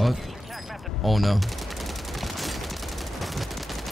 fuck? Oh no.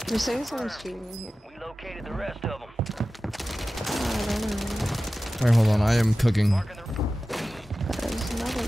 You're saying someone's cheating in here. We located the rest of them. Oh, I don't know. Wait, hold on. I am cooking. There's another.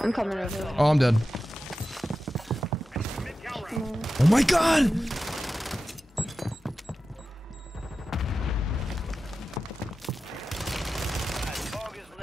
I'm coming over there. Oh, I'm dead. Oh my god!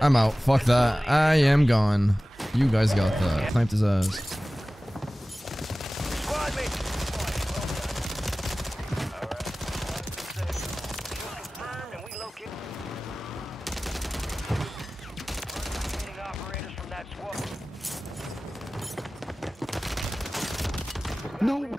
I'm out. Fuck that. I am gone. You guys got that. Sniped his ass. squad mates. Confirmed and we located. Locating operators from that squad. No way.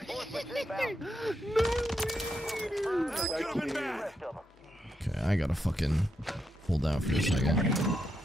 Rest of them. Okay, I gotta fucking hold down for a second.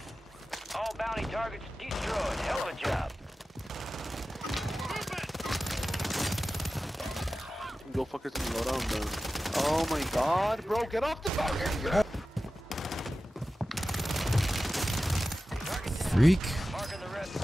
All bounty targets destroyed. Hell of a job. Go fuckers and load on them. Oh my god, bro, get off the fucker! Freak. Marking the rest.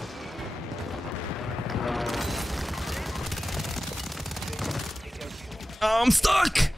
Oh, uh, I'm stuck!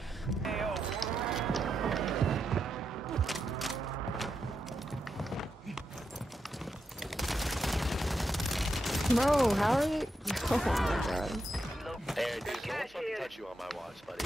Bro, how are you? Oh my god. Hey, dude, don't fucking touch you on my watch, buddy.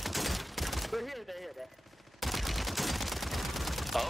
Oh,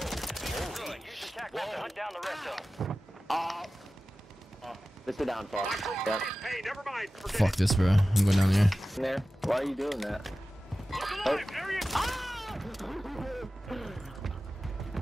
holy Use your tac map to hunt down the rest of them. Mr. Downfall. Yeah. Fuck this, bro. I'm going down here. In there. Why are you doing that?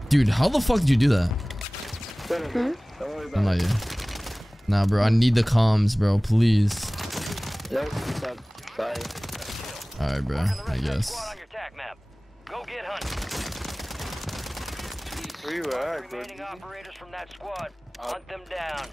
Dude, how the fuck did you do that? Don't worry about hmm? I'm not you. Nah, bro. I need the comms, bro. Please. Alright, bro. I guess. Go get. Where you at? Remaining operators from that squad. Hunt them down.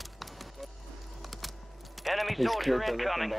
Enemy soldier incoming.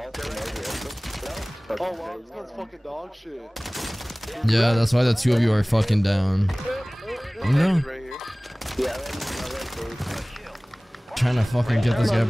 Oh, wow, this fucking dog shit. Yeah, that's why the two of you are fucking down. Oh no. Yeah, Trying to fucking get this guy,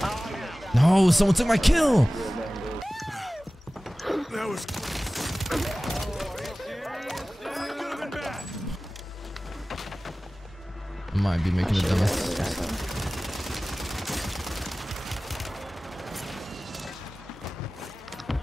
Oh, No, someone took my kill! Might be making a dumb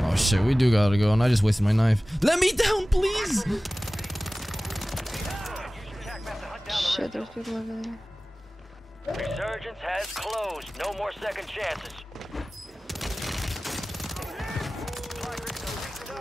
Oh shit, we do gotta go, and I just wasted my knife. Let me down, please! shit, there's people over there. Resurgence has closed. No more second chances.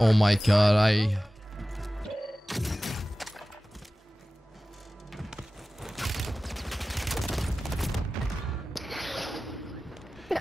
Oh my god, I...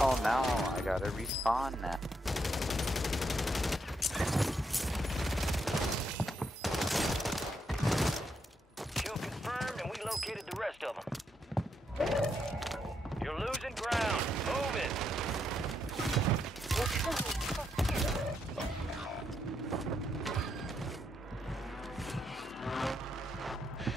Oh no, I gotta respawn now.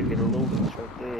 I'm breaking a loop right there.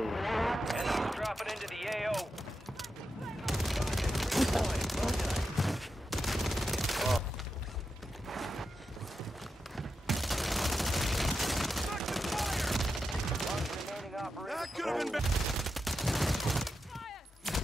Enemies dropping into the AO.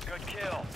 Good kill.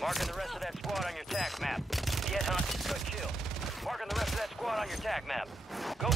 Marking the rest of that squad on your tac map. Get hunt. Good kill. Marking the rest of that squad on your tac map. Go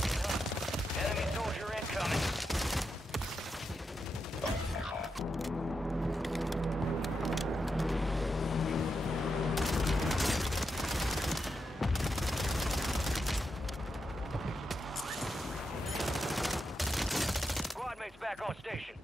location.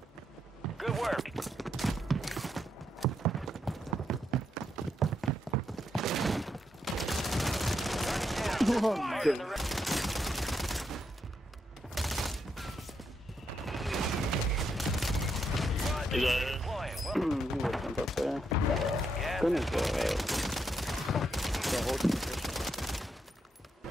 Good work.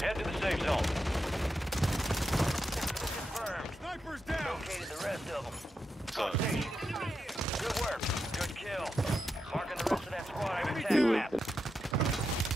Head to the safe zone. Located the rest of them. On station. Good work. Good kill. Marking the rest of that squad on your tac map.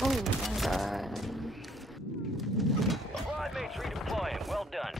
Oh my god. Squad mates redeploying. Well done.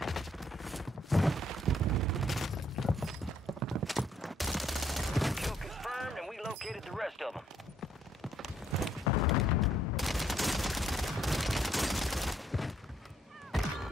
Kill confirmed, and we located the rest of them.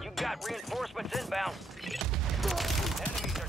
You got reinforcements inbound.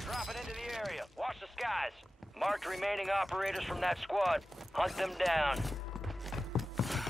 Enemies are dropping into the area. Watch the skies. Marked remaining operators from that squad. Hunt them down.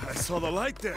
I saw the light there.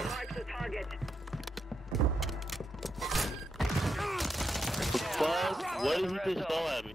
Fuck, what did he just throw at me?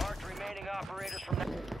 Marked remaining operators from that.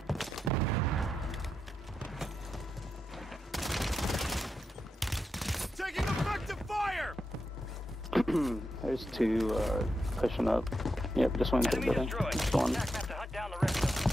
There's two uh, pushing up. Yep, just went into the building. Just one. Attack map to hunt down the rest of them.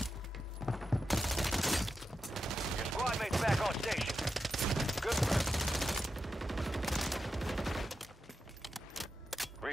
Your squad mates back on station. Good work.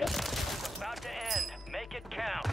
Resupply about to end. Make it count.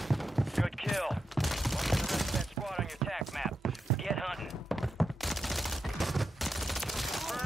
Good kill. Mark the rest of that squad on your tac map. Get hunting.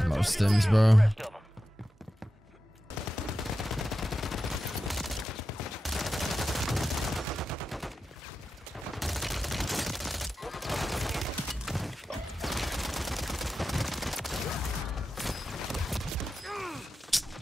Most Kill stims, bro. rest of 'em.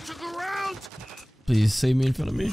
To the ground. Please save me in front of me.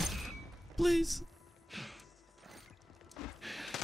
Please.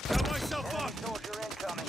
Got myself up. Soldier incoming.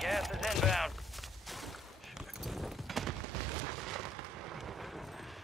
Gas is inbound.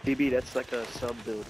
DB, that's like a sub build.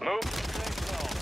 Move to the safe zone.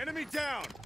Enemy down.